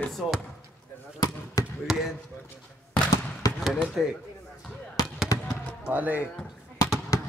Eso. Muy bien. Excelente. Vale.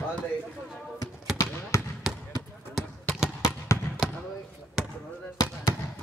Vale.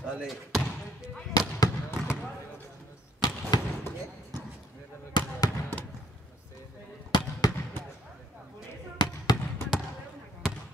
Dale.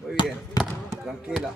Muy bien. Tranquila.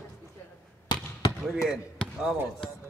Muy bien. Vamos.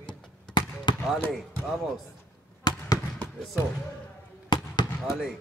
Vale. Vamos. Eso. Vale.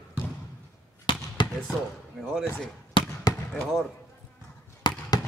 Eso. Mejor ese. Mejor.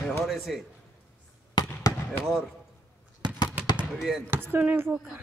Mejor ese. Mejor. Muy bien. Esto no enfoca.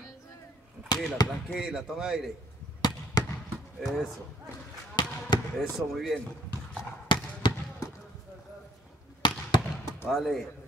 Tranquila, tranquila, toma aire. Eso. Eso, muy bien. Vale.